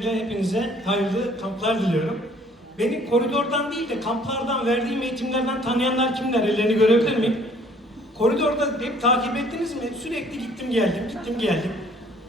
Hepinize hayırlı kamplar diliyorum. Beni koridordan değil de kamplardan verdiğim eğitimlerden tanıyanlar kimler? Ellerini görebilir miyim? Koridorda hep takip ettiniz mi? Sürekli gittim geldim, gittim geldim.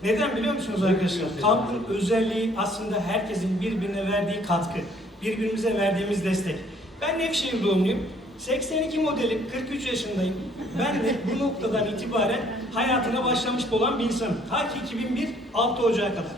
Neden biliyor musunuz arkadaşlar? Kampın özelliği aslında herkesin birbirine verdiği katkı, birbirimize verdiğimiz destek. Ben Nevşehir doğumluyum. 82 modelim, 43 yaşındayım. Ben de bu noktadan itibaren hayatına başlamış olan bir insanım. Ta ki 2001 6 Ocağı kadar.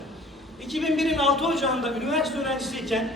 2001'in 6 Ocağı'nda üniversite öğrencisiyken,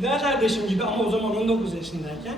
İdare kardeşim gibi ama o zaman 19 yaşındayken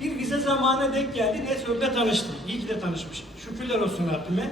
bir vize zamanı denk geldi. Network'te tanıştım. İyi ki de tanışmışım. Şükürler olsun Rabbime.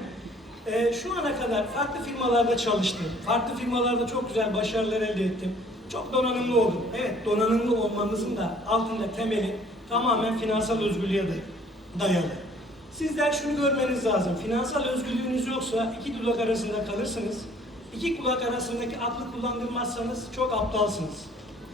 Ee, şu ana kadar farklı firmalarda çalıştım. Farklı firmalarda çok güzel başarılar elde ettim. Çok donanımlı oldum. Evet donanımlı olmanızın da altında temeli tamamen finansal özgürlüğe day- dayalı. Sizler şunu görmeniz lazım. Finansal özgürlüğünüz yoksa iki dudak arasında kalırsınız. İki kulak arasındaki aklı kullandırmazsanız çok aptalsınız.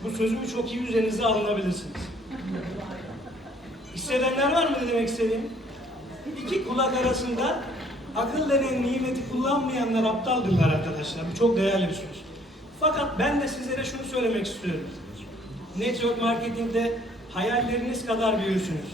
Bu sözümü çok iyi üzerinize alınabilirsiniz. Hissedenler var mı ne demek istediğim? İki kulak arasında akıl denen nimeti kullanmayanlar aptaldırlar arkadaşlar. Bu çok değerli bir söz. Fakat ben de sizlere şunu söylemek istiyorum. Network marketingde hayalleriniz kadar büyürsünüz.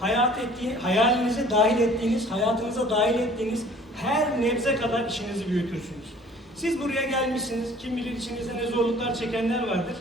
Hayat ettiği, hayalinize dahil ettiğiniz, hayatınıza dahil ettiğiniz her nebze kadar işinizi büyütürsünüz. Siz buraya gelmişsiniz. Kim bilir içinizde ne zorluklar çekenler vardır.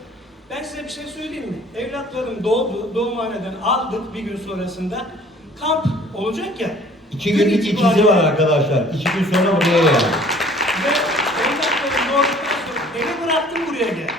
Ben size bir şey söyleyeyim mi? Evlatlarım doğdu, doğumhaneden aldık bir gün sonrasında. Kamp olacak ya. İki gün günlük ikizi var arkadaşlar. İki gün sonra buraya geldi. Ve evlatlarım doğduktan sonra eve bıraktım buraya gel.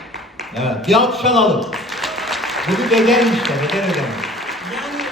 Evet. Bir alkış alalım. Bu bir bedel işte. Bedel ödeme. Yani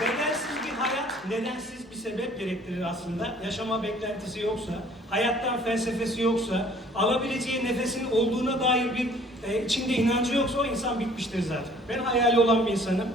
bedelsiz bir hayat nedensiz sebep gerektirir aslında. Yaşama beklentisi yoksa, hayattan felsefesi yoksa, alabileceği nefesin olduğuna dair bir e, içinde inancı yoksa o insan bitmiştir zaten. Ben hayali olan bir insanım.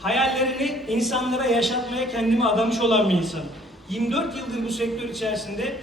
Hayallerini insanlara yaşatmaya kendimi adamış olan bir insanım. 24 yıldır bu sektör içerisinde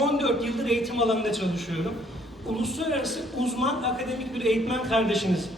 14 yıldır eğitim alanında çalışıyorum. Uluslararası uzman akademik bir eğitmen kardeşinizim.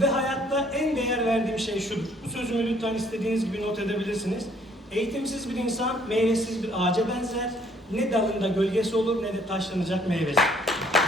Ve hayatta en değer verdiğim şey şudur. Bu sözümü lütfen istediğiniz gibi not edebilirsiniz. Eğitimsiz bir insan meyvesiz bir ağaca benzer. Ne dalında gölgesi olur ne de taşlanacak meyvesi.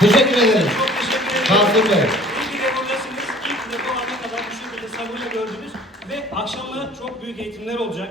Teşekkür ederim. Çok teşekkür ederim. Kasım Bey. İyi ki de buradasınız. De bu ana kadar bu şekilde sabırla gördünüz. Ve akşamlar çok büyük eğitimler olacak.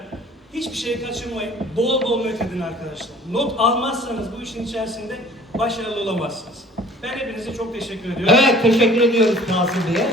Hiçbir şey kaçırmayın. Bol bol not edin arkadaşlar. Not almazsanız bu işin içerisinde başarılı olamazsınız. Ben hepinize çok teşekkür ediyorum. Evet teşekkür ediyoruz Kasım Bey'e.